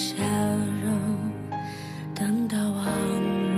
笑容，等到网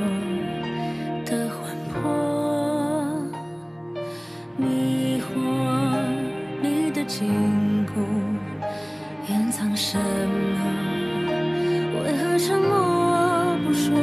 络的魂魄迷惑，你的禁锢掩藏什么？为何沉默不说？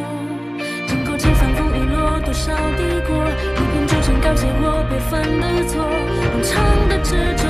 整个城仿风遗落多少帝国，一片忠诚告诫我别犯的错，漫长的执着，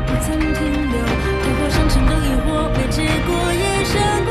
不曾停留，扑火上前的萤火，没结果也想过，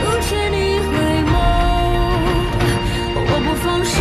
不缺你回眸，我不放手。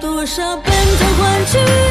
多少奔头换取？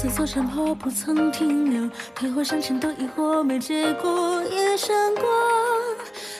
这座山坡不曾停留，退后山前都疑惑，没结果也想过，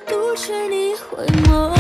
独缺你回眸。